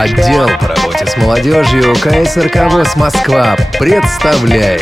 Отдел по работе с молодежью КСРК ВОЗ Москва представляет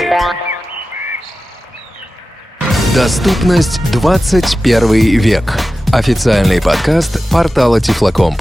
Доступность 21 век. Официальный подкаст портала Тифлокомп.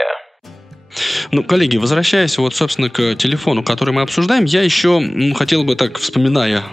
Ну, коллеги, возвращаясь вот, собственно, к телефону, который мы обсуждаем, я еще ну, хотел бы так, вспоминая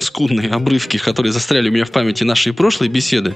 скудные обрывки, которые застряли у меня в памяти нашей прошлой беседы,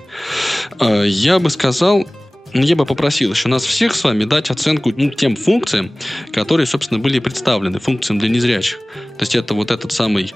э, я бы сказал, ну, я бы попросил еще нас всех с вами дать оценку ну, тем функциям, которые, собственно, были представлены, функциям для незрячих. То есть это вот этот самый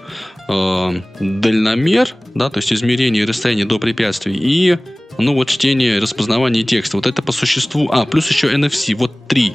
э, дальномер, да, то есть измерение расстояния до препятствий и ну вот чтение, распознавание текста. Вот это по существу. А, плюс еще NFC. Вот три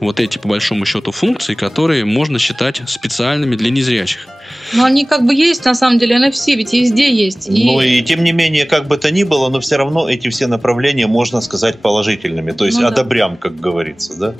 вот эти, по большому счету, функции, которые можно считать специальными для незрячих. Но они как бы есть, на самом деле, NFC ведь везде есть. И... Ну и тем не менее, как бы то ни было, но все равно эти все направления можно сказать положительными. То есть ну, одобрям, да. как говорится, да?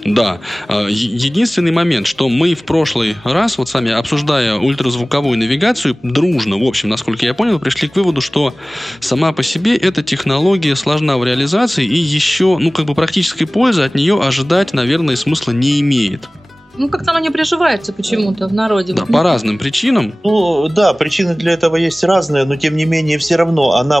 Да. А, единственный момент, что мы в прошлый раз, вот сами обсуждая ультразвуковую навигацию, дружно, в общем, насколько я понял, пришли к выводу, что сама по себе эта технология сложна в реализации и еще, ну, как бы практической пользы от нее ожидать, наверное, смысла не имеет. Ну, как-то она не приживается почему-то в народе. Да, вот. по разным причинам. Ну, да, причины для этого есть разные, но тем не менее все равно она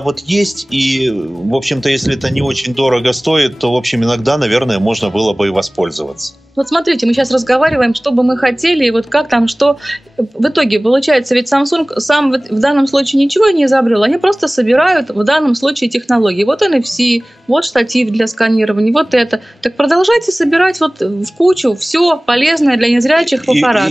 вот есть, и, в общем-то, если это не очень дорого стоит, то, в общем, иногда, наверное, можно было бы и воспользоваться. Вот смотрите, мы сейчас разговариваем, что бы мы хотели, и вот как там, что в итоге получается, ведь Samsung сам в данном случае ничего не изобрел, они просто собирают в данном случае технологии. Вот NFC, вот штатив для сканирования, вот это. Так продолжайте собирать вот в кучу все полезное для незрячих аппаратов.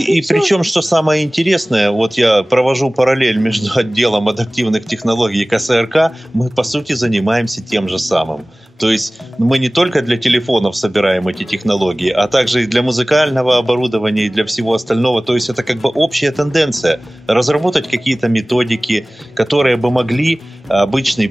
И, и, и, и причем, что самое интересное, вот я провожу параллель между отделом адаптивных технологий и КСРК, мы по сути занимаемся тем же самым. То есть мы не только для телефонов собираем эти технологии, а также и для музыкального оборудования, и для всего остального. То есть это как бы общая тенденция. Разработать какие-то методики, которые бы могли обычный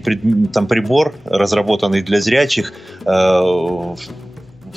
там, прибор, разработанный для зрячих, э,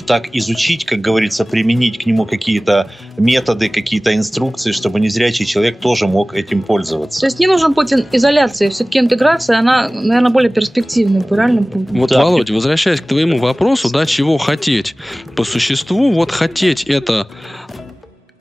так изучить, как говорится, применить к нему какие-то методы, какие-то инструкции, чтобы незрячий человек тоже мог этим пользоваться. То есть не нужен путь изоляции, все-таки интеграция, она, наверное, более перспективная, правильно? Вот, да. Володя, возвращаясь к твоему вопросу, да, чего хотеть? По существу, вот хотеть это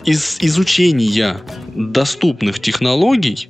из изучения доступных технологий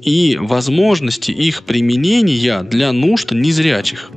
и возможности их применения для нужд незрячих.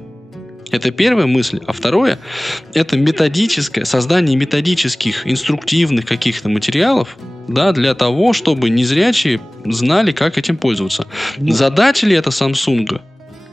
Это первая мысль. А второе – это методическое, создание методических, инструктивных каких-то материалов, да, для того, чтобы незрячие знали, как этим пользоваться. Ну, Задача ли это Samsung?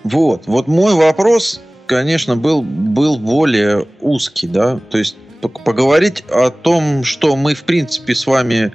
Вот, вот мой вопрос, конечно, был, был более узкий, да, то есть поговорить о том, что мы, в принципе, с вами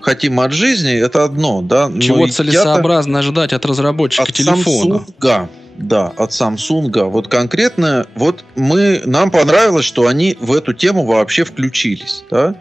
хотим от жизни, это одно, да. Чего целесообразно ожидать от разработчика от телефона? Samsung, да, от Samsung. Вот конкретно, вот мы, нам понравилось, что они в эту тему вообще включились, да.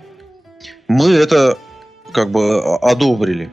Мы это как бы одобрили.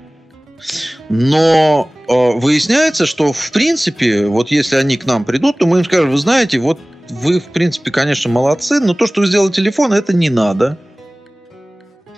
Но э, выясняется, что в принципе, вот если они к нам придут, то мы им скажем, вы знаете, вот вы в принципе, конечно, молодцы, но то, что вы сделали телефон, это не надо.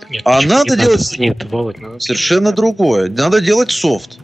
Нет, а надо не делать надо? Нет, Володь, надо совершенно другое. Надо делать софт.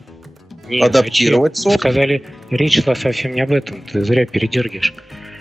Нет, адаптировать софт. Сказали, речь шла совсем не об этом. Ты зря передергиваешь.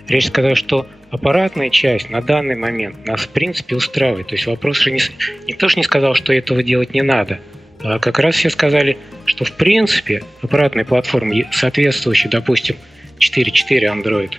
Речь сказала, что аппаратная часть на данный момент нас в принципе устраивает. То есть вопрос же не... Никто же не сказал, что этого делать не надо. А как раз все сказали, что в принципе аппаратная платформа, соответствующая, допустим, 4.4 Android,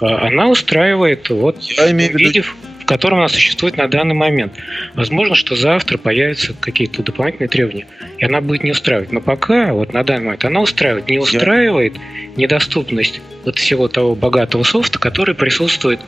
а, она устраивает, вот Я имею увидев, в котором она существует на данный момент. Возможно, что завтра появятся какие-то дополнительные требования, и она будет не устраивать. Но пока, вот на данный момент, она устраивает. Не устраивает недоступность вот всего того богатого софта, который присутствует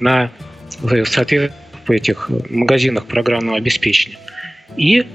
на в соответственно в этих магазинах программного обеспечения. И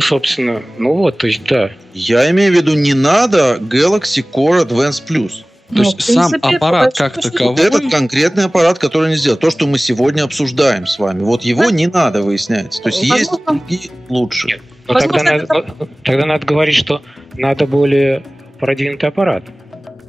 собственно, ну вот, то есть да. Я имею в виду, не надо Galaxy Core Advance Plus. То есть принципе, сам аппарат как таковой... Этот конкретный аппарат, который не сделал. То, что мы сегодня обсуждаем с вами. Вот его не надо, выясняется. То есть есть другие лучше. Нет. Но тогда, надо, это... тогда надо говорить, что надо более продвинутый аппарат.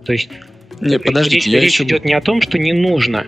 То есть Нет, подождите, речь, речь еще... идет не о том, что не нужно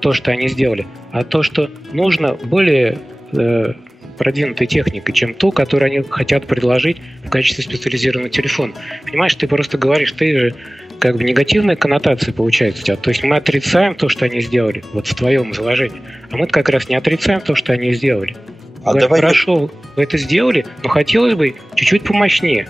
то, что они сделали, а то, что нужно более э, продвинутой техникой, чем ту, которую они хотят предложить в качестве специализированного телефона. Понимаешь, ты просто говоришь, ты же как бы негативная коннотация получается у тебя. То есть мы отрицаем то, что они сделали, вот в твоем изложении. А мы как раз не отрицаем то, что они сделали. А Говорим, давай хорошо, вы это сделали, но хотелось бы чуть-чуть помощнее.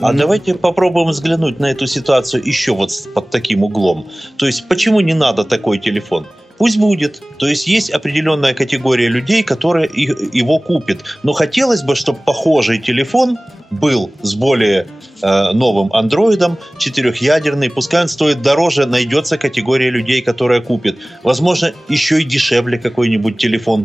А ну. давайте попробуем взглянуть на эту ситуацию еще вот под таким углом. То есть, почему не надо такой телефон? Пусть будет. То есть есть определенная категория людей, которые его купят. Но хотелось бы, чтобы похожий телефон был с более э, новым андроидом, четырехъядерный, пускай он стоит дороже, найдется категория людей, которая купит. Возможно, еще и дешевле какой-нибудь телефон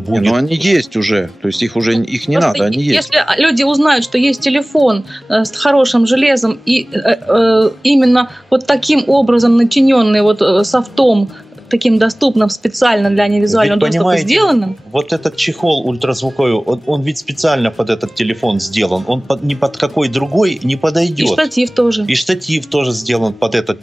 будет. Не, но они есть уже, то есть их уже их не Просто надо, они есть. Если люди узнают, что есть телефон э, с хорошим железом и э, э, именно вот таким образом начиненный вот э, софтом таким доступным специально для невизуального ведь, доступа сделанным. Вот этот чехол ультразвуковой, он, он ведь специально под этот телефон сделан. Он под, ни под какой другой не подойдет. И штатив тоже. И штатив тоже сделан под этот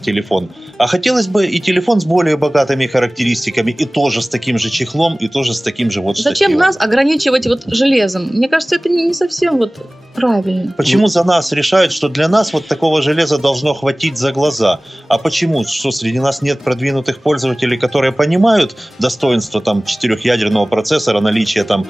телефон. А хотелось бы и телефон с более богатыми характеристиками, и тоже с таким же чехлом, и тоже с таким же вот Зачем штативом. нас ограничивать вот железом? Мне кажется, это не совсем вот правильно. Почему за нас решают, что для нас вот такого железа должно хватить за глаза? А почему? Что среди нас нет продвинутых пользователей, которые понимают достоинство там четырехъядерного процессора, наличие там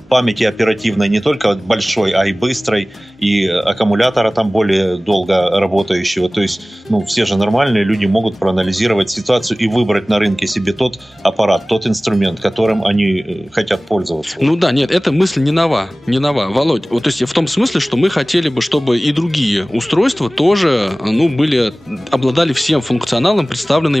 памяти оперативной не только большой, а и быстрой, и аккумулятора там более долго работающего. То есть, ну, все же нормальные люди могут проанализировать ситуацию и выбрать на рынке себе тот аппарат, тот инструмент, которым они э, хотят пользоваться. Ну да, нет, эта мысль не нова, не нова. Володь, вот то есть в том смысле, что мы хотели бы, чтобы и другие устройства тоже, ну, были, обладали всем функционалом представленной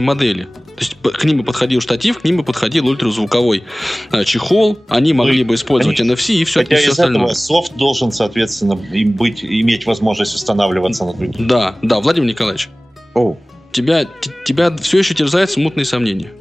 модели. То есть к ним бы подходил штатив, к ним бы подходил ультразвуковой э, чехол, они могли бы использовать Конечно. NFC и все, Хотя и все из остальное. этого софт должен, соответственно, им быть, иметь возможность устанавливаться на других. Да, да, Владимир Николаевич. О. Тебя, тебя все еще терзают смутные сомнения.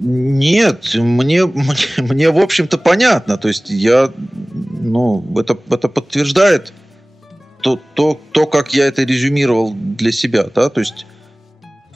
Нет, мне, мне, мне в общем-то понятно. То есть я, ну, это, это подтверждает то, то, то, как я это резюмировал для себя, да, то есть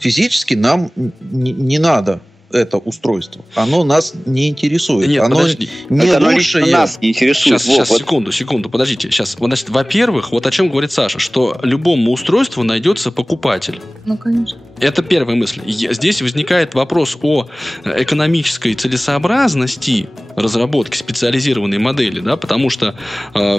физически нам не, не надо это устройство. Оно нас не интересует. Нет, оно подожди. не это лучшее. нас не интересует. Сейчас, сейчас, секунду, секунду, подождите. Сейчас, значит, во-первых, вот о чем говорит Саша, что любому устройству найдется покупатель. Ну, конечно. Это первая мысль. Здесь возникает вопрос о экономической целесообразности разработки специализированной модели, да, потому что э,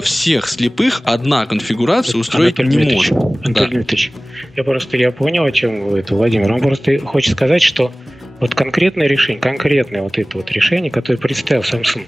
всех слепых одна конфигурация устроить Анатолий не может. Анатолий да. Дмитриевич, я просто я понял, о чем это, Владимир. Он просто хочет сказать, что вот конкретное решение, конкретное вот это вот решение, которое представил Samsung,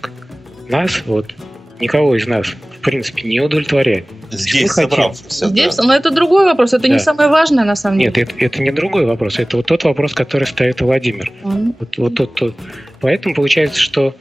нас, вот, никого из нас, в принципе, не удовлетворяет. Здесь собрался. Здесь, да. но это другой вопрос, это да. не самое важное на самом деле. Нет, это, это не другой вопрос, это вот тот вопрос, который ставит Владимир. Mm-hmm. Вот, вот тот, тот. Поэтому получается, что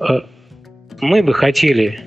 э, мы бы хотели,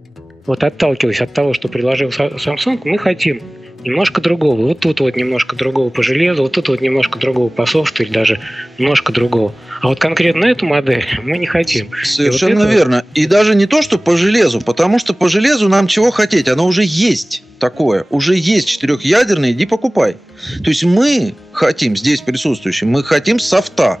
вот отталкиваясь от того, что предложил Samsung, мы хотим немножко другого. Вот тут вот немножко другого по железу, вот тут вот немножко другого по софту или даже немножко другого. А вот конкретно эту модель мы не хотим. Совершенно и вот верно. И даже не то, что по железу, потому что по железу нам чего хотеть, оно уже есть такое, уже есть четырехъядерное, иди покупай. То есть мы хотим, здесь присутствующие, мы хотим софта.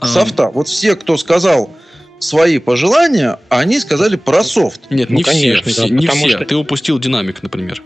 А... Софта. Вот все, кто сказал свои пожелания, они сказали про софт. Нет, ну, не конечно, все, да, не все. Что... Ты упустил динамик, например.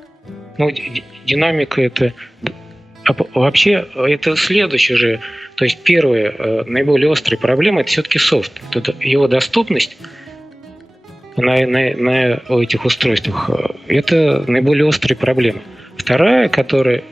Ну, динамика это а вообще это следующее же, то есть первая э, наиболее острая проблема это все-таки софт, это его доступность на, на, на этих устройствах э, это наиболее острая проблема. Вторая, которая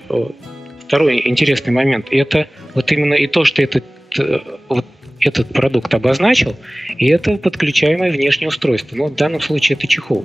второй интересный момент, это вот именно и то, что этот э, вот этот продукт обозначил, и это подключаемое внешнее устройство. Ну, в данном случае это чехол.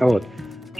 Вот.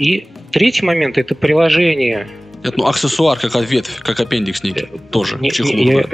И третий момент – это приложение. Это ну, аксессуар, как ветвь, как аппендикс некий, тоже. Не, не, я,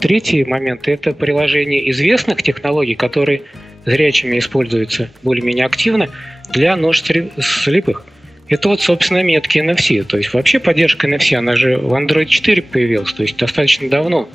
третий момент – это приложение известных технологий, которые зрячими используются более-менее активно для нож слепых. Это вот, собственно, метки NFC. То есть вообще поддержка NFC, она же в Android 4 появилась, то есть достаточно давно.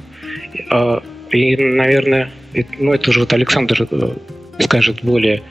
А, и, наверное, ну это уже вот Александр э, скажет более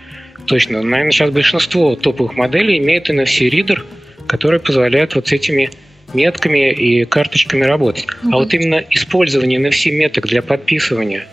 точно. Наверное, сейчас большинство топовых моделей имеет NFC-ридер, который позволяет вот с этими метками и карточками работать. Mm-hmm. А вот именно использование NFC-меток для подписывания,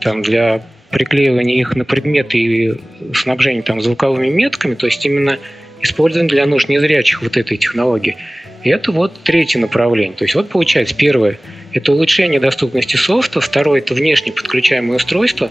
там, для приклеивания их на предметы и снабжения там звуковыми метками, то есть именно использование для нужд незрячих вот этой технологии. И это вот третье направление. То есть вот получается, первое – это улучшение доступности софта, второе – это внешне подключаемое устройство,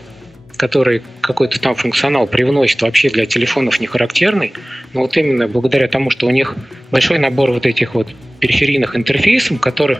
который какой-то там функционал привносит вообще для телефонов не характерный, но вот именно благодаря тому, что у них большой набор вот этих вот периферийных интерфейсов, которых,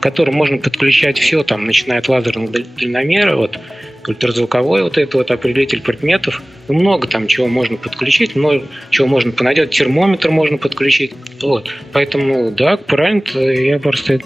которым можно подключать все, там, начиная от лазерного дальномера, вот, ультразвуковой вот это вот определитель предметов. Ну, много там чего можно подключить, много чего можно понадеть. Термометр можно подключить. Вот. Поэтому, да, правильно, я просто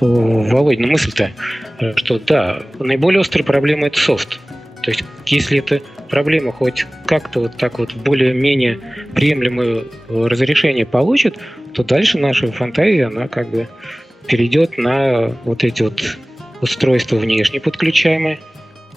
Володь, ну мысль-то, что да, наиболее острая проблема это софт. То есть, если эта проблема хоть как-то вот так вот более-менее приемлемое разрешение получит, то дальше наша фантазия, она как бы перейдет на вот эти вот устройства внешне подключаемые,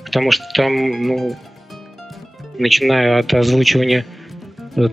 потому что там, ну, начиная от озвучивания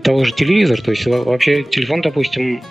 того же телевизора, то есть вообще телефон, допустим,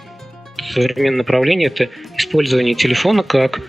современное направление это использование телефона как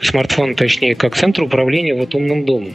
смартфона, точнее, как центр управления вот умным домом.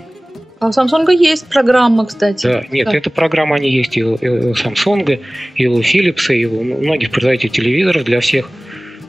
А у Samsung есть программа, кстати. Да, нет, да. эта программа, они есть и у, и у Samsung, и у Philips, и у многих производителей телевизоров для всех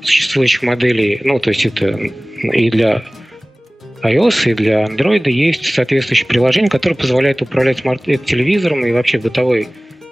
существующих моделей. Ну, то есть это и для iOS и для Android есть соответствующее приложение, которое позволяет управлять смарт телевизором и вообще бытовой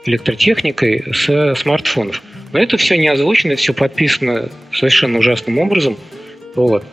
электротехникой с смартфонов. Но это все не озвучено, это все подписано совершенно ужасным образом. Вот.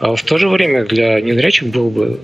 А в то же время для незрячих было бы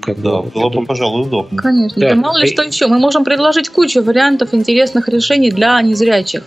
как да, бы, было бы, пожалуй, удобно. Конечно. Да. да мало ли что еще. Мы можем предложить кучу вариантов интересных решений для незрячих.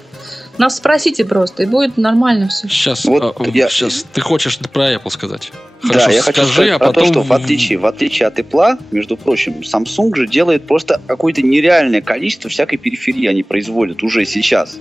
Нас спросите просто, и будет нормально все. Сейчас, вот а, я... сейчас ты хочешь про Apple сказать? Хорошо, да, я хочу сказать а потом... то, что в отличие, в отличие от Apple, между прочим, Samsung же делает просто какое-то нереальное количество всякой периферии они производят уже сейчас.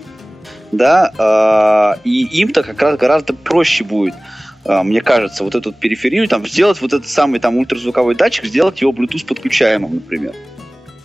Да, э, и им-то как раз гораздо проще будет а, мне кажется, вот эту периферию, там, сделать вот этот самый там ультразвуковой датчик, сделать его Bluetooth подключаемым, например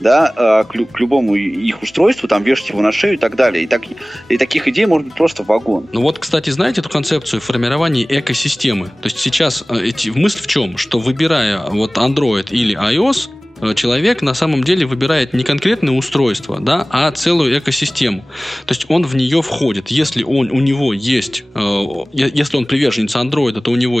да, а, к, к любому их устройству, там, вешать его на шею и так далее. И, так, и таких идей может быть просто вагон. Ну вот, кстати, знаете эту концепцию формирования экосистемы? То есть сейчас э, эти, мысль в чем? Что выбирая вот Android или iOS, человек на самом деле выбирает не конкретное устройство, да, а целую экосистему. То есть он в нее входит. Если он, у него есть, э, если он приверженец андроида, то у него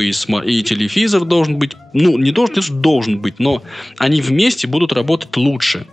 и, и телевизор должен быть, ну, не должен, должен быть, но они вместе будут работать лучше.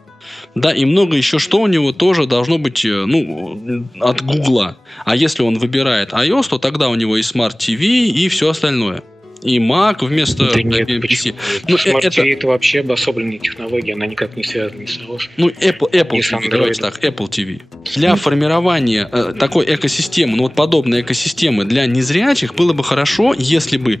Да, и много еще что у него тоже должно быть, э, ну, от Гугла. А если он выбирает iOS, то тогда у него и Smart TV, и все остальное и Mac вместо да нет, PC. Ну, Smart это... TV это вообще обособленная технология, она никак не связана ни с iOS. Ну, Apple, Apple TV, давайте так, Apple TV. Для формирования э, такой экосистемы, ну вот подобной экосистемы для незрячих было бы хорошо, если бы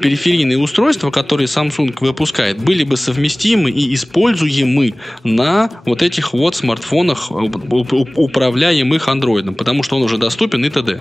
периферийные устройства, которые Samsung выпускает, были бы совместимы и используемы на вот этих вот смартфонах, управляемых андроидом, потому что он уже доступен и т.д.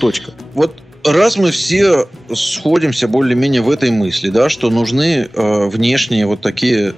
Точка. Вот раз мы все сходимся более-менее в этой мысли, да, что нужны э, внешние вот такие,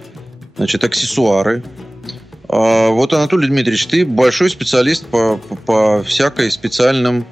значит, аксессуары. А вот, Анатолий Дмитриевич, ты большой специалист по, по, по всякой специальным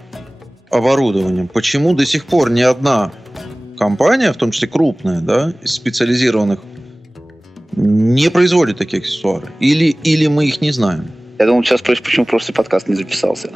оборудованием. Почему до сих пор ни одна компания, в том числе крупная, да, из специализированных, не производит такие аксессуары? Или, или мы их не знаем? Я думал, сейчас спросишь, почему просто подкаст не записался.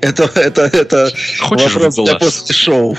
Это, это, это Хочешь вопрос в глаз? для шоу.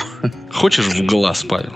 Хочешь в глаз, Павел?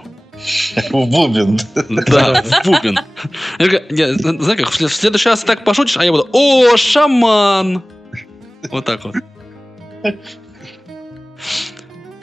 В бубен. Да, в бубен. Я, знаешь, как в следующий раз так пошутишь, а я буду «О, шаман!» Вот так вот.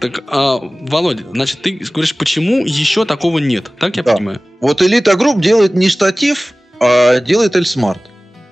Так, а, Володя, значит, ты говоришь, почему еще такого нет? Так я да. понимаю? Вот Elite Group делает не штатив, а делает L-Smart.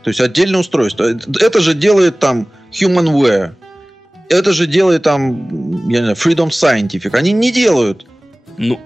То есть отдельное устройство. Это же делает там Humanware это же делает там, я не знаю, Freedom Scientific. Они не делают ну,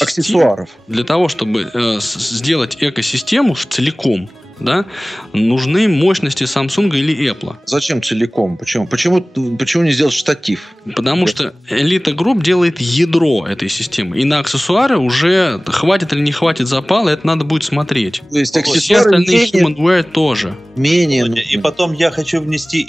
аксессуаров. Для того, чтобы э, сделать экосистему целиком, да, нужны мощности Samsung или Apple. Зачем целиком? Почему? Почему, почему не сделать штатив? Потому что Elite Group делает ядро этой системы. И на аксессуары уже хватит или не хватит запала, это надо будет смотреть. То есть аксессуары Все остальные менее, Humanware тоже. Менее. И потом я хочу внести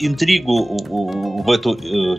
интригу в эту э,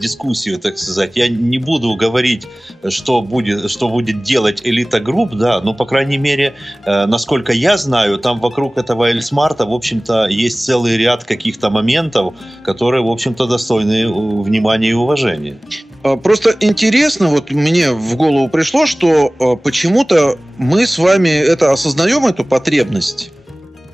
дискуссию, так сказать. Я не буду говорить, что будет, что будет делать Elite Group, да, но, по крайней мере, э, насколько я знаю, там вокруг этого Эльсмарта, в общем-то, есть целый ряд каких-то моментов, которые, в общем-то, достойны внимания и уважения. А, просто интересно, вот мне в голову пришло, что а, почему-то мы с вами это осознаем, эту потребность,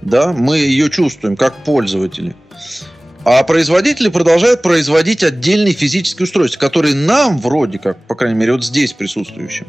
да, мы ее чувствуем как пользователи. А производители продолжают производить отдельные физические устройства, которые нам вроде как, по крайней мере, вот здесь присутствующим,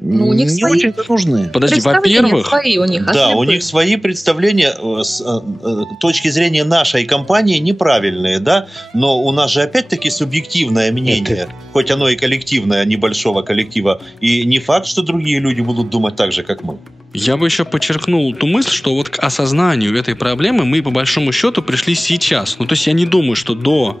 ну, у них не свои очень нужны. Подожди, во-первых, свои у них, а да, у них свои представления э, с э, э, точки зрения нашей компании неправильные, да, но у нас же опять-таки субъективное мнение, Это... хоть оно и коллективное, небольшого коллектива, и не факт, что другие люди будут думать так же, как мы. Я бы еще подчеркнул ту мысль, что вот к осознанию этой проблемы мы по большому счету пришли сейчас. Ну, то есть я не думаю, что до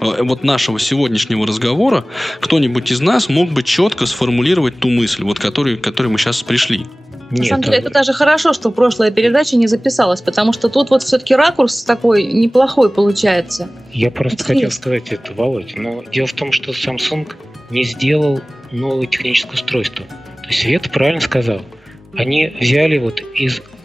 э, вот нашего сегодняшнего разговора кто-нибудь из нас мог бы четко сформулировать ту мысль, вот которую, к которой мы сейчас пришли. Нет, На самом деле, это даже хорошо, что прошлая передача не записалась, потому что тут вот все-таки ракурс такой неплохой получается. Я просто Интересно. хотел сказать это, Володь, но дело в том, что Samsung не сделал новое техническое устройство. То есть Свет правильно сказал – они взяли вот из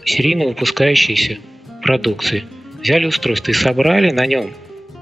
серийно выпускающейся продукции, взяли устройство и собрали на нем.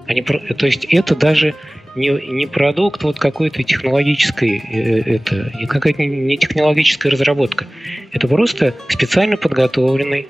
Они, то есть это даже не, не продукт вот какой-то технологической, э, это какая-то не технологическая разработка. Это просто специально подготовленный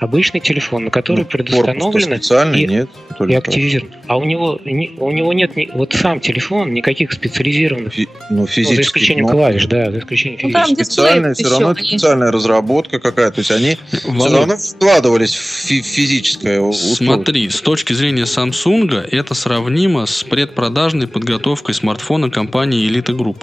обычный телефон, на который ну, предустановлено и, нет, и активизирован. А у него, не, у него нет ни, вот сам телефон никаких специализированных, Фи, ну, физических, ну, за исключением ну, клавиш, да, за исключением ну, физических. Специальная, все равно это специальная разработка какая-то, то есть они Володь, все равно вкладывались в фи- физическое условие. Смотри, с точки зрения Samsung это сравнимо с предпродажной подготовкой смартфона компании Elite Group.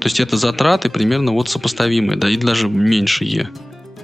То есть это затраты примерно вот сопоставимые, да, и даже меньшие.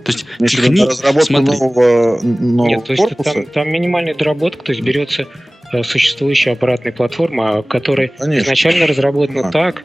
То есть техни... разработку смотри. нового, нового Нет, то есть корпуса? Там, там минимальная доработка, то есть берется э, существующая аппаратная платформа, которая Конечно. изначально разработана а. так,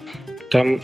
там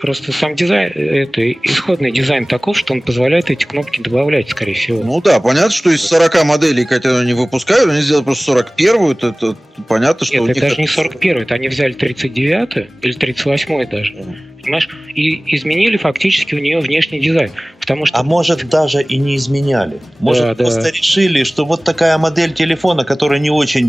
Просто сам дизайн, это исходный дизайн таков, что он позволяет эти кнопки добавлять, скорее всего. Ну да, понятно, что из 40 моделей, которые они выпускают, они сделали просто 41-ю, это, это понятно, что Нет, у них... это даже не 41 это они взяли 39 или 38 даже. Понимаешь? И изменили фактически у нее внешний дизайн. Потому что... А может даже и не изменяли. Может да, просто да. решили, что вот такая модель телефона, которая не очень,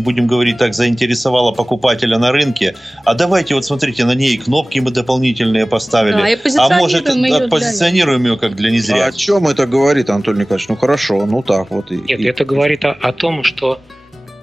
будем говорить так, заинтересовала покупателя на рынке, а давайте вот смотрите, на ней кнопки мы дополнительные поставили. Да, и а может ее позиционируем ее как для незрячих. А о чем это говорит, Анатолий Николаевич? Ну хорошо, ну так вот. И, Нет, и... это говорит о, о том, что,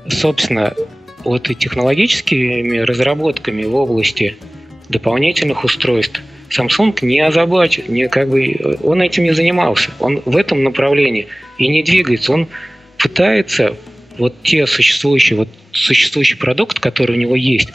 собственно, вот и технологическими разработками в области дополнительных устройств Samsung не озабочен, не, как бы, он этим не занимался. Он в этом направлении и не двигается. Он пытается вот те существующие, вот существующий продукт, который у него есть,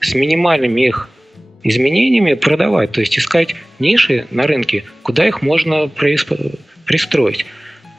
с минимальными их изменениями продавать, то есть искать ниши на рынке, куда их можно пристроить.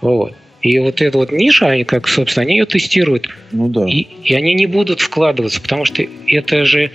Вот. И вот эта вот ниша, они как, собственно, они ее тестируют. Ну да. И, и они не будут вкладываться, потому что это же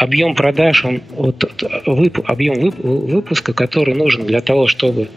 объем продаж, он, вот, вып, объем вып, выпуска, который нужен для того, чтобы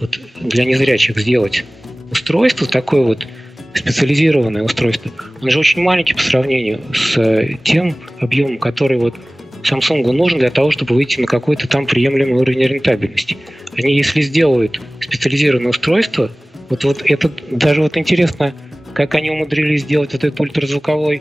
вот, для незрячих сделать устройство, такое вот специализированное устройство, он же очень маленький по сравнению с э, тем объемом, который вот Samsung нужен для того, чтобы выйти на какой-то там приемлемый уровень рентабельности. Они, если сделают специализированное устройство, вот, вот это даже вот интересно, как они умудрились сделать вот этот ультразвуковой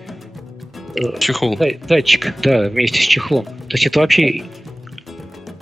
Чехол. Датчик, да, вместе с чехлом. То есть это вообще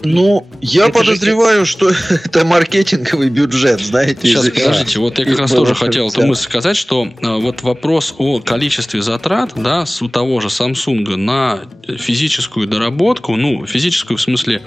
ну, я это подозреваю, же... что это маркетинговый бюджет, знаете. Сейчас, из... подождите, вот я как раз тоже хотел эту мысль сказать, что а, вот вопрос о количестве затрат, да, с у того же Samsung на физическую доработку, ну, физическую в смысле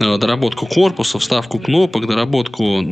а, доработку корпуса, вставку кнопок, доработку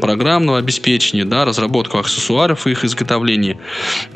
программного обеспечения, да, разработку аксессуаров и их изготовление,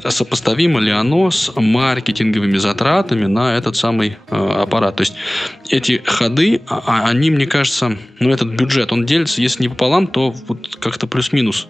сопоставимо ли оно с маркетинговыми затратами на этот самый э, аппарат? То есть эти ходы, а, они, мне кажется, ну, этот бюджет, он делится, если не пополам, то вот как-то плюс-минус.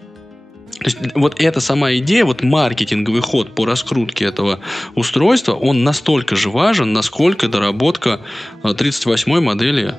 То есть вот эта сама идея, вот маркетинговый ход по раскрутке этого устройства, он настолько же важен, насколько доработка 38-й модели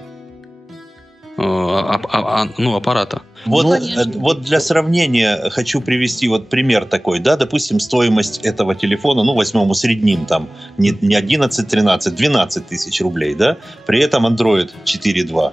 а, а, а, ну, аппарата. Вот, ну, э, вот для сравнения хочу привести вот пример такой, да, допустим, стоимость этого телефона, ну, возьмем усредним там, не, не 11, 13, 12 тысяч рублей, да, при этом Android 4.2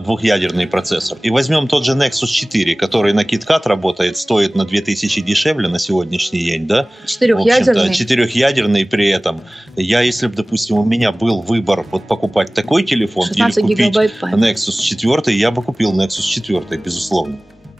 двухъядерный процессор. И возьмем тот же Nexus 4, который на KitKat работает, стоит на 2000 дешевле на сегодняшний день, да? Четырехъядерный. Четырехъядерный при этом. Я, если бы, допустим, у меня был выбор вот покупать такой телефон или купить Nexus 4, я бы купил Nexus 4, безусловно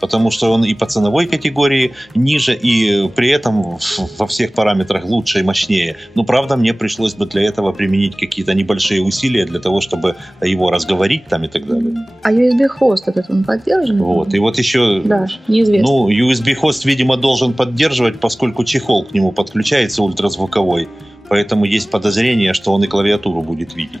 потому что он и по ценовой категории ниже, и при этом во всех параметрах лучше и мощнее. Но, правда, мне пришлось бы для этого применить какие-то небольшие усилия для того, чтобы его разговорить там и так далее. А USB-хост этот он поддерживает? Вот, и вот еще... Да, неизвестно. Ну, USB-хост, видимо, должен поддерживать, поскольку чехол к нему подключается ультразвуковой. Поэтому есть подозрение, что он и клавиатуру будет видеть.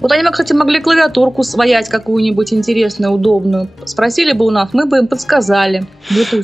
Вот они, кстати, могли клавиатурку своять какую-нибудь интересную, удобную. Спросили бы у нас, мы бы им подсказали.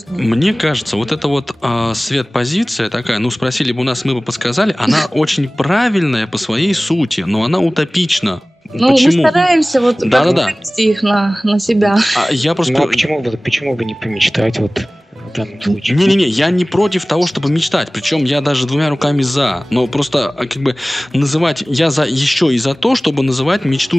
Мне кажется, вот эта вот э, свет-позиция такая, ну, спросили бы у нас, мы бы подсказали, она очень правильная по своей сути, но она утопична. Ну, почему? мы стараемся вот да, да, да. их на, на себя. А я просто... Ну, а почему, почему бы не помечтать? Вот случае. Не-не-не, я не против того, чтобы мечтать. Причем я даже двумя руками за. Но просто а, как бы называть... Я за еще и за то, чтобы называть мечту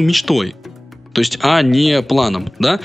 мечтой. То есть, а не планом, да?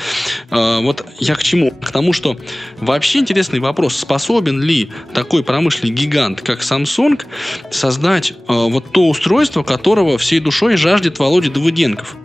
А, вот я к чему? К тому, что вообще интересный вопрос, способен ли такой промышленный гигант, как Samsung, создать а, вот то устройство, которого всей душой жаждет Володя Давыденков?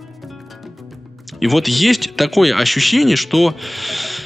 И вот есть такое ощущение, что Э,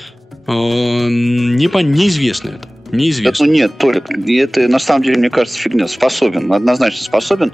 не по, неизвестно это. Неизвестно. Это, ну нет, Толик, это на самом деле, мне кажется, фигня. Способен, однозначно способен.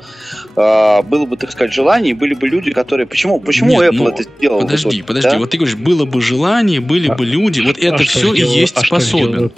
А, было бы, так сказать, желание, были бы люди, которые... Почему, почему нет, Apple ну, это сделал? Подожди, вот, подожди. Да? Вот ты говоришь, было бы желание, были а, бы люди. Вот а это все и есть а способен.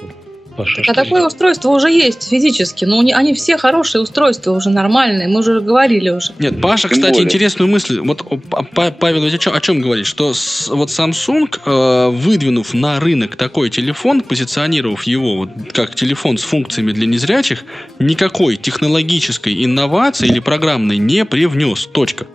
Паша, а такое делать? устройство уже есть физически, но они все хорошие устройства уже нормальные, мы уже говорили уже. Нет, Паша, кстати, более. интересную мысль. Вот Павел о чем, о чем говорит, что с, вот Samsung, э, выдвинув на рынок такой телефон, позиционировав его вот, как телефон с функциями для незрячих, никакой технологической инновации или программной не привнес. Точка.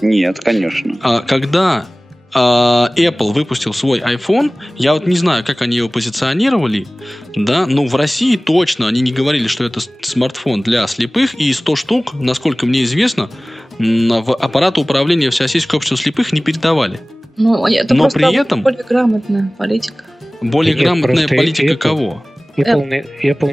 Нет, конечно. А когда Apple выпустил свой iPhone. Я вот не знаю, как они его позиционировали, да, но в России точно они не говорили, что это смартфон для слепых, и 100 штук, насколько мне известно, в аппарат управления Всероссийского общества слепых не передавали. Ну, это но при этом... более грамотная политика. Более Нет, грамотная политика Apple, кого? Apple, Apple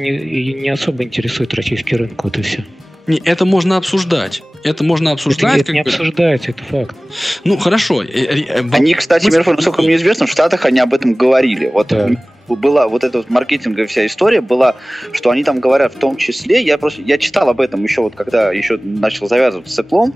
не, не особо интересует российский рынок, вот и все. Не, это можно обсуждать. Это можно обсуждать. Это, это не бы... обсуждается, это факт. Ну, хорошо. Э, э, они, кстати, мы... насколько мне известно, в Штатах они об этом говорили. Вот да была вот эта вот маркетинговая вся история была, что они там говорят в том числе, я просто, я читал об этом еще вот когда еще начал завязываться с Apple,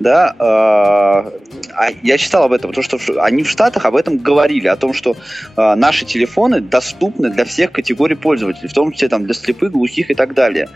да, э, я читал об этом, потому что они в Штатах об этом говорили, о том, что э, наши телефоны доступны для всех категорий пользователей, в том числе там для слепых, глухих и так далее.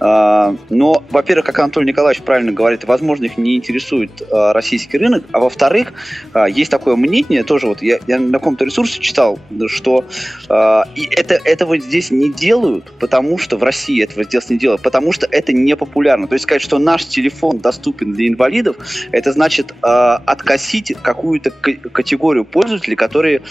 Э, но, во-первых, как Анатолий Николаевич правильно говорит, возможно, их не интересует э, российский рынок, а во-вторых, э, есть такое мнение, тоже вот я, я на каком-то ресурсе читал, что и это, этого здесь не делают, потому что в России этого здесь не делают, потому что это не популярно. То есть сказать, что наш телефон доступен для инвалидов, это значит э, откосить какую-то категорию пользователей, которые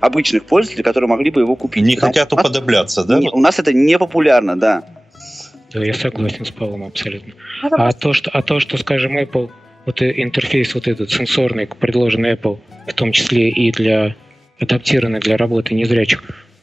обычных пользователей, которые могли бы его купить. Не потому хотят уподобляться, да? Не, у нас это не популярно, да. Да, я согласен с Павлом абсолютно. А то, что, а то, что, скажем, Apple, вот интерфейс вот этот сенсорный, предложенный Apple, в том числе и для адаптированный для работы незрячих,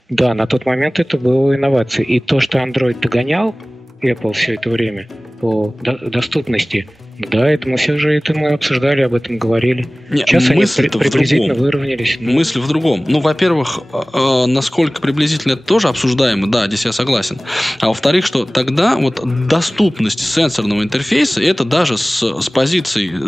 да, на тот момент это было инновацией. И то, что Android догонял Apple все это время по до- доступности, да, это мы все уже это мы обсуждали, об этом говорили. Не, Сейчас они при- приблизительно выровнялись. Но... Мысль в другом. Ну, во-первых, э, э, насколько приблизительно это тоже обсуждаемо, да, здесь я согласен. А во-вторых, что тогда вот доступность сенсорного интерфейса, это даже с, с позиции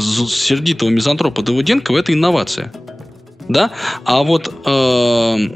сердитого мизантропа Давыденкова, это инновация. Да? А вот э,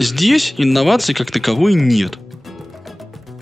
Здесь инноваций как таковой нет.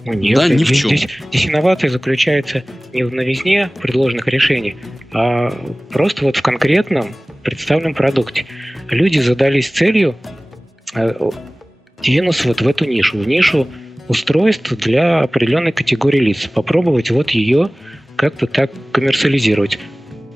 Ну, нет, да, ни в чем. Здесь, здесь инновация заключается не в новизне предложенных решений, а просто вот в конкретном представленном продукте. Люди задались целью э, двинуться вот в эту нишу, в нишу устройств для определенной категории лиц. Попробовать вот ее как-то так коммерциализировать.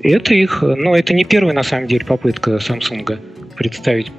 Это их, ну, это не первая на самом деле попытка Samsung представить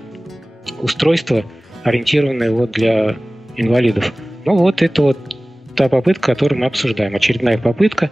устройство, ориентированное вот для инвалидов. Ну вот это вот та попытка, которую мы обсуждаем. Очередная попытка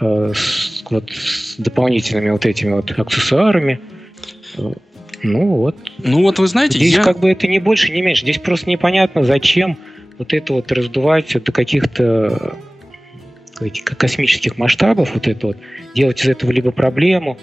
э, с, вот, с дополнительными вот этими вот аксессуарами. Ну вот. Ну вот вы знаете, здесь я... как бы это не больше, не меньше. Здесь просто непонятно, зачем вот это вот раздувать до каких-то космических масштабов, вот это вот, делать из этого либо проблему,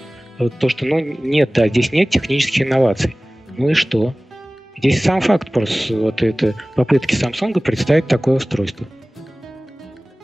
то, что, ну, нет, да, здесь нет технических инноваций. Ну и что? Здесь сам факт просто вот это попытки Samsung представить такое устройство.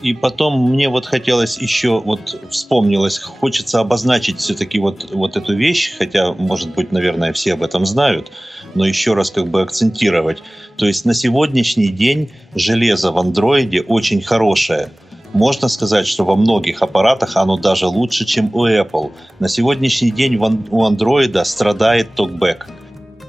И потом мне вот хотелось еще, вот вспомнилось, хочется обозначить все-таки вот, вот эту вещь, хотя, может быть, наверное, все об этом знают, но еще раз как бы акцентировать. То есть на сегодняшний день железо в андроиде очень хорошее. Можно сказать, что во многих аппаратах оно даже лучше, чем у Apple. На сегодняшний день у Android страдает токбэк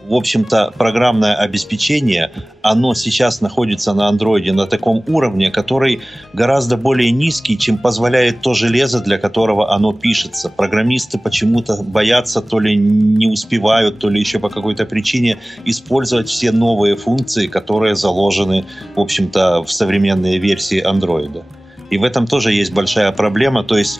в общем-то, программное обеспечение, оно сейчас находится на андроиде на таком уровне, который гораздо более низкий, чем позволяет то железо, для которого оно пишется. Программисты почему-то боятся, то ли не успевают, то ли еще по какой-то причине использовать все новые функции, которые заложены, в общем-то, в современные версии андроида. И в этом тоже есть большая проблема. То есть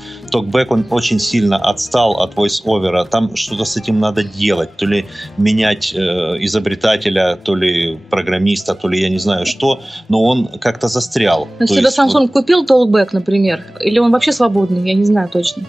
TalkBack, он очень сильно отстал от VoiceOver. Там что-то с этим надо делать. То ли менять э, изобретателя, то ли программиста, то ли я не знаю что. Но он как-то застрял. Если Samsung вот... купил TalkBack, например, или он вообще свободный, я не знаю точно.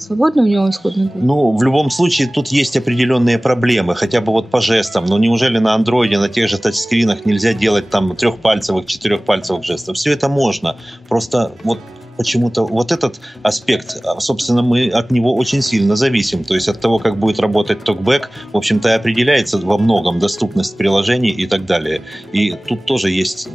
Свободный у него исходный код? Ну, в любом случае, тут есть определенные проблемы, хотя бы вот по жестам. Но неужели на андроиде, на тех же тачскринах нельзя делать там трехпальцевых, четырехпальцевых жестов? Все это можно. Просто вот почему-то вот этот аспект, а, собственно, мы от него очень сильно зависим. То есть от того, как будет работать токбэк, в общем-то, и определяется во многом доступность приложений и так далее. И тут тоже есть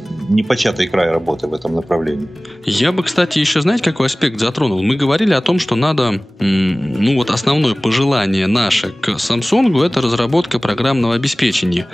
непочатый край работы в этом направлении. Я бы, кстати, еще, знаете, какой аспект затронул? Мы говорили о том, что надо, ну вот основное пожелание наше к Samsung это разработка программного обеспечения.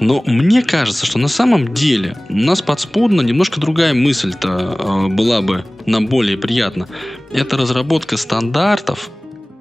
Но мне кажется, что на самом деле у нас подспудно немножко другая мысль-то а, была бы нам более приятно, это разработка стандартов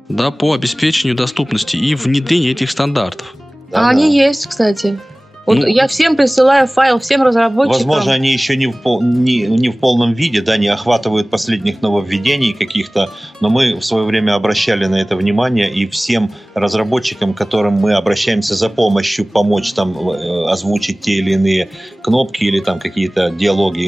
да, по обеспечению доступности и внедрение этих стандартов. Да, а они есть, кстати. Вот ну, я всем присылаю файл, всем разработчикам. Возможно, они еще не в, пол, не, не в полном виде, да, не охватывают последних нововведений каких-то, но мы в свое время обращали на это внимание, и всем разработчикам, которым мы обращаемся за помощью, помочь там э, озвучить те или иные кнопки или там какие-то диалоги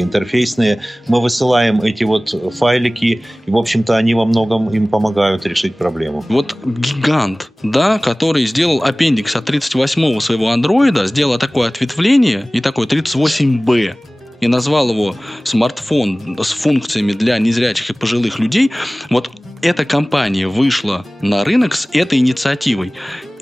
интерфейсные, мы высылаем эти вот файлики, и, в общем-то, они во многом им помогают решить проблему. Вот гигант, да, который сделал аппендикс от 38-го своего андроида, сделал так такое ответвление и такой 38Б и назвал его смартфон с функциями для незрячих и пожилых людей, вот эта компания вышла на рынок с этой инициативой.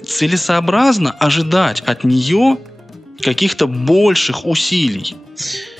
Целесообразно ожидать от нее каких-то больших усилий.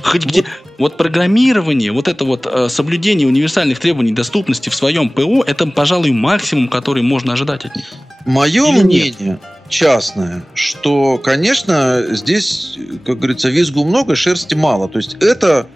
Хоть где, вот программирование, вот это вот э, соблюдение универсальных требований доступности в своем ПО, это, пожалуй, максимум, который можно ожидать от них. Мое Или мнение, нет? Частное, что, конечно, здесь, как говорится, визгу много, шерсти мало. То есть это,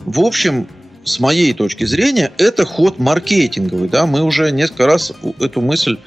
в общем, с моей точки зрения, это ход маркетинговый. Да? Мы уже несколько раз эту мысль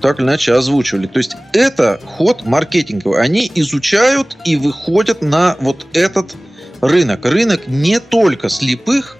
так или иначе озвучивали. То есть это ход маркетинговый. Они изучают и выходят на вот этот рынок. Рынок не только слепых,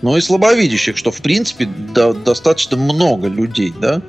но и слабовидящих, что в принципе да, достаточно много людей, да.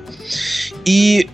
И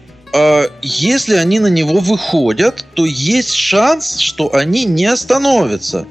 если они на него выходят, то есть шанс, что они не остановятся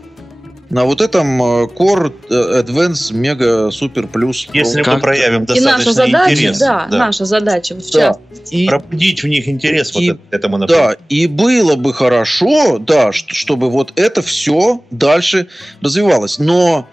на вот этом э, Core э, Advance Mega Super Plus. Если как... мы проявим достаточно и наша задача, интерес. Да, да, наша задача в да. И, Пробудить в них интерес и, вот этому направлению. Да, и было бы хорошо, да, чтобы вот это все дальше развивалось. Но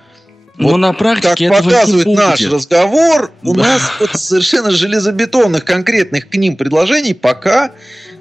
но вот на практике как показывает наш разговор, у да. нас вот совершенно железобетонных конкретных к ним предложений пока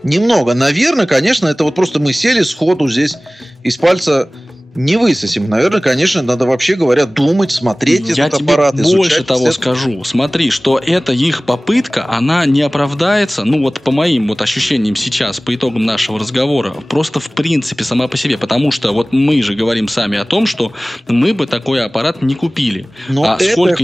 немного. Наверное, конечно, это вот просто мы сели сходу здесь из пальца не высосим. Наверное, конечно, надо вообще говоря думать, смотреть Я этот тебе аппарат. больше того скажу. Смотри, что эта их попытка, она не оправдается, ну вот по моим вот ощущениям сейчас, по итогам нашего разговора, просто в принципе сама по себе. Потому что вот мы же говорим сами о том, что мы бы такой аппарат не купили. Но а сколько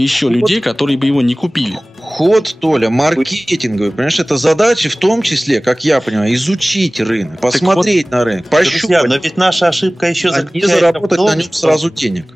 еще людей, которые бы его не купили? Ход, Толя, маркетинговый. Понимаешь, это задача в том числе, как я понимаю, изучить рынок, посмотреть вот, на рынок, пощупать. Друзья, но ведь наша ошибка еще заключается заработать на нем сразу денег.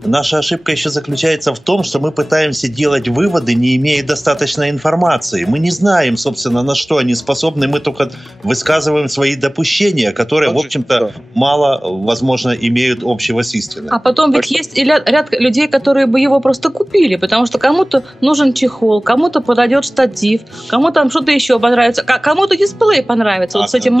Наша ошибка еще заключается в том, что мы пытаемся делать выводы, не имея достаточной информации. Мы не знаем, собственно, на что они способны. Мы только высказываем свои допущения, которые, в общем-то, мало, возможно, имеют общего с истиной. А потом ведь есть и ряд, ряд людей, которые бы его просто купили, потому что кому-то нужен чехол, кому-то подойдет штатив, кому-то там что-то еще понравится, кому-то дисплей понравится а, вот с этим да,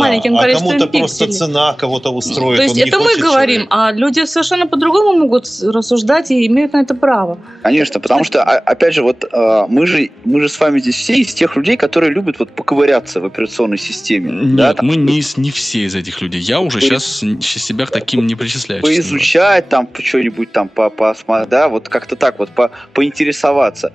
маленьким а количеством кому-то просто цена кого-то устроит. То есть это мы говорим, человек. а люди совершенно по-другому могут рассуждать и имеют на это право. Конечно, потому что, опять же, вот а, мы же, мы же с вами здесь все из тех людей, которые любят вот поковыряться в операционной системе. Нет, да, там, мы не, не все из этих людей. Я уже по... сейчас себя к таким не причисляю. Поизучать там что-нибудь там, по, по, да, вот как-то так вот по, поинтересоваться.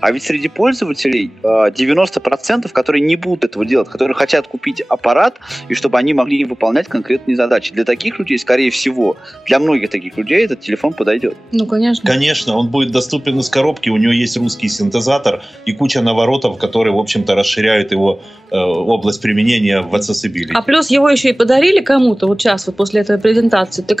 А ведь среди пользователей 90%, а, которые не будут этого делать, которые хотят купить аппарат, и чтобы они могли выполнять конкретные задачи. Для таких людей, скорее всего, для многих таких людей этот телефон подойдет. Ну, конечно. Конечно, он будет доступен из коробки, у него есть русский синтезатор и куча наворотов, которые, в общем-то, расширяют его э, область применения в accessibility. А плюс его еще и подарили кому-то вот сейчас, вот после этой презентации. Так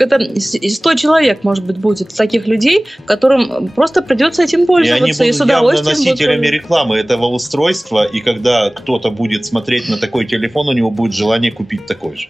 это 100 человек, может быть, будет таких людей, которым просто придется этим пользоваться. И они будут и с удовольствием носителями будут... рекламы этого устройства, и когда кто-то будет смотреть на такой телефон, у него будет желание купить такой же.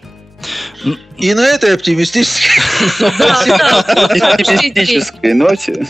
И на этой оптимистической ноте.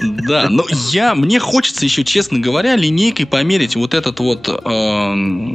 Да, но я, мне хочется еще, честно говоря, линейкой померить вот этот вот, э,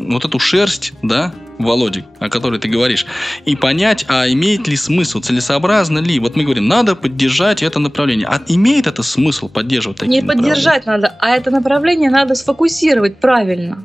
вот эту шерсть, да, Володя, о которой ты говоришь, и понять, а имеет ли смысл, целесообразно ли. Вот мы говорим, надо поддержать это направление. А имеет это смысл поддерживать такие Не поддержать надо, а это направление надо сфокусировать правильно.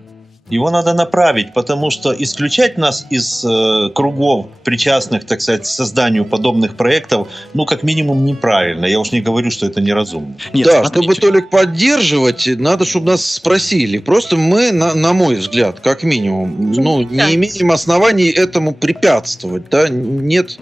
Его надо направить, потому что исключать нас из э, кругов, причастных, так сказать, к созданию подобных проектов, ну, как минимум, неправильно. Я уж не говорю, что это неразумно. Нет, да, смотрите. чтобы Толик поддерживать, надо, чтобы нас спросили. Просто мы, на, на мой взгляд, как минимум, ну, не имеем оснований этому препятствовать. Да? Нет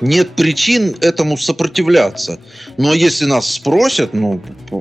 нет причин этому сопротивляться. Но если нас спросят, ну,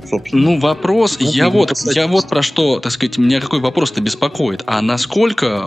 собственно... Ну, вопрос, ну, я, вот, я вот про что, так сказать, меня какой вопрос-то беспокоит. А насколько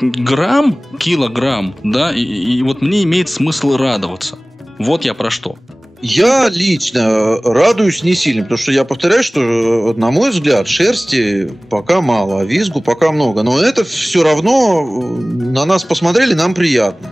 грамм, килограмм, да, и, и вот мне имеет смысл радоваться? Вот я про что. Я лично радуюсь не сильно, потому что я повторяю, что, на мой взгляд, шерсти пока мало, а визгу пока много. Но это все равно на нас посмотрели, нам приятно.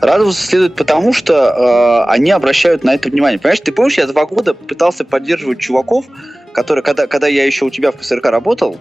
Радоваться следует потому, что э, они обращают на это внимание. Понимаешь, ты помнишь, я два года пытался поддерживать чуваков, которые, когда, когда я еще у тебя в КСРК работал,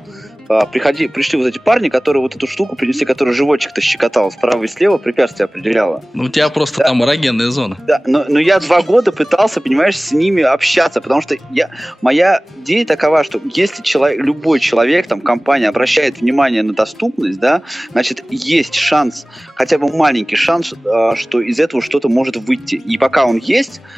а, приходи, пришли вот эти парни, которые вот эту штуку принесли, которая животик-то щекотала справа и слева, препятствие определяла. Ну, у тебя просто да. там эрогенная зона. Да, но, но я два года пытался, понимаешь, с ними общаться, потому что я, моя идея такова, что если человек, любой человек, там, компания обращает внимание на доступность, да, значит, есть шанс, хотя бы маленький шанс, а, что из этого что-то может выйти. И пока он есть,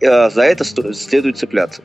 э, за это следует цепляться.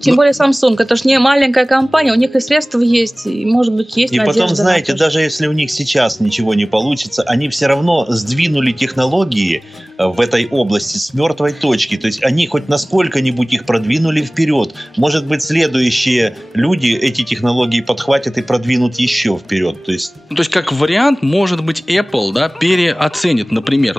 Тем ну, более Samsung, это же не маленькая компания, у них и средства есть, и может быть есть И потом, знаете, даже если у них сейчас ничего не получится, они все равно сдвинули технологии в этой области с мертвой точки. То есть они хоть насколько-нибудь их продвинули вперед. Может быть, следующие люди эти технологии подхватят и продвинут еще вперед. То есть, ну, то есть как вариант, может быть, Apple да, переоценит, например,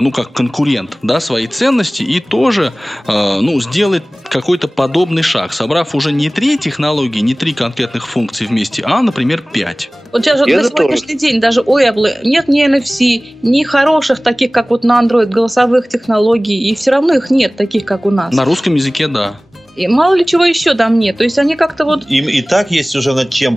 ну как конкурент, да, свои ценности и тоже э, ну, сделает какой-то подобный шаг, собрав уже не три технологии, не три конкретных функции вместе, а, например, пять. Вот сейчас же на сегодняшний тоже. день даже у Apple нет ни NFC, ни хороших таких, как вот на Android, голосовых технологий, и все равно их нет таких, как у нас. На русском языке, да. И мало ли чего еще там нет. То есть они как-то вот... Им и так есть уже над чем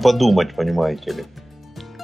подумать, понимаете ли.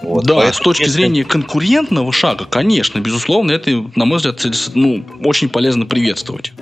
Вот, да, поэтому, с точки если... зрения конкурентного шага, конечно, безусловно, это, на мой взгляд, ну, очень полезно приветствовать.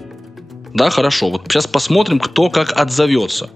Да, хорошо. Вот сейчас посмотрим, кто как отзовется.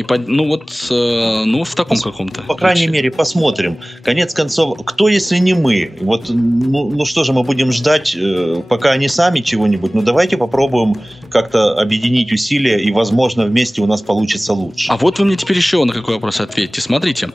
И под, ну вот, э, ну в таком каком-то. По крайней ключе. мере, посмотрим. Конец концов, кто если не мы? Вот, ну, ну что же мы будем ждать, э, пока они сами чего-нибудь? Ну давайте попробуем как-то объединить усилия и, возможно, вместе у нас получится лучше. А вот вы мне теперь еще на какой вопрос ответите. Смотрите,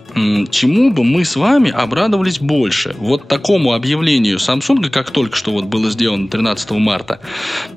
чему бы мы с вами обрадовались больше? Вот такому объявлению Samsung, как только что вот было сделано 13 марта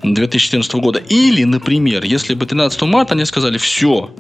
2014 года, или, например, если бы 13 марта они сказали, все,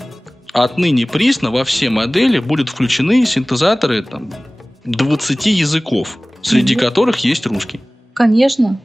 отныне присно во все модели будут включены синтезаторы там, 20 языков, среди mm-hmm. которых есть русский. Конечно.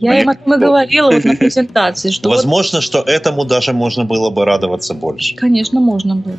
Я им этом и говорила вот на презентации, что Возможно, вот... что этому даже можно было бы радоваться больше. Конечно, можно было.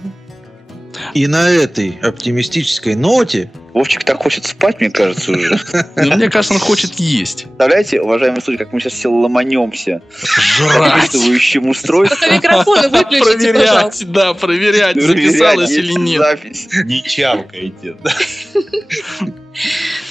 И на этой оптимистической ноте Вовчик так хочет спать, мне кажется, уже. Ну, мне кажется, он хочет есть. Представляете, уважаемые слушатели, как мы сейчас все ломанемся Жрать. устройством. микрофоны выключите, Проверять, да, проверять, записалось или нет. Запись. Не чавкайте.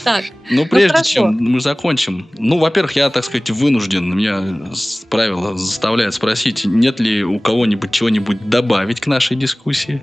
Так, ну, прежде ну, чем мы закончим, ну, во-первых, я, так сказать, вынужден, меня правило заставляет спросить, нет ли у кого-нибудь чего-нибудь добавить к нашей дискуссии?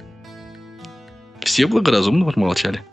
Все благоразумно промолчали.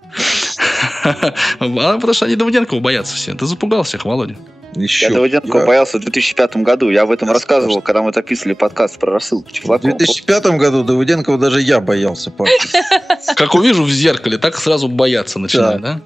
А потому что они Давыденкова боятся все. Ты запугал всех, Володя. Еще. Я Давыденкова я... боялся в 2005 году. Я об этом рассказывал, когда мы записывали подкаст про рассылку В 2005 году Давыденкова даже я боялся. Как увижу в зеркале, так сразу бояться начинаю, да?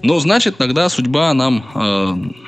Ну, значит, тогда судьба нам э,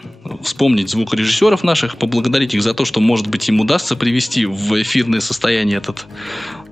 вспомнить звукорежиссеров наших, поблагодарить их за то, что, может быть, им удастся привести в эфирное состояние этот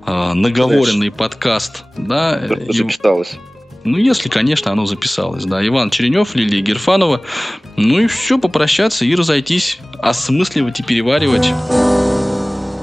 э, наговоренный подкаст. Да, записалось. Ну, если, конечно, оно записалось, да. Иван Черенев, Лилия Герфанова. Ну и все, попрощаться и разойтись, осмысливать и переваривать.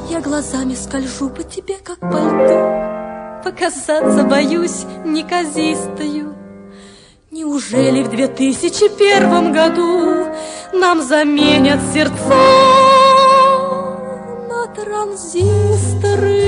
Я глазами скольжу по тебе, как по льду. Показаться боюсь неказистою. Неужели в 2001 году нам заменят сердца на транзисторы?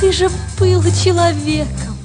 Ты же был человеком.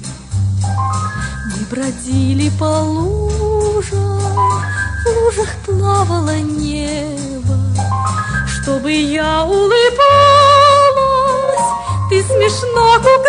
Мы бродили по лужам, в лужах плавало небо. Чтобы я улыбалась, ты смешно кукарекал.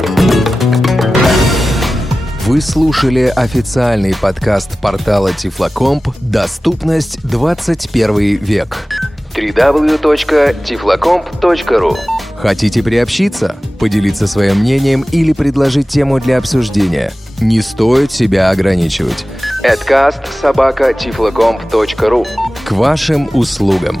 Слушали официальный подкаст портала Тифлокомп «Доступность 21 век» www.tiflocomp.ru Хотите приобщиться, поделиться своим мнением или предложить тему для обсуждения? Не стоит себя ограничивать. Adcast собака tiflocomp.ru К вашим услугам.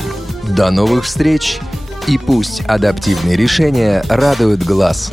До новых встреч и пусть адаптивные решения радуют глаз.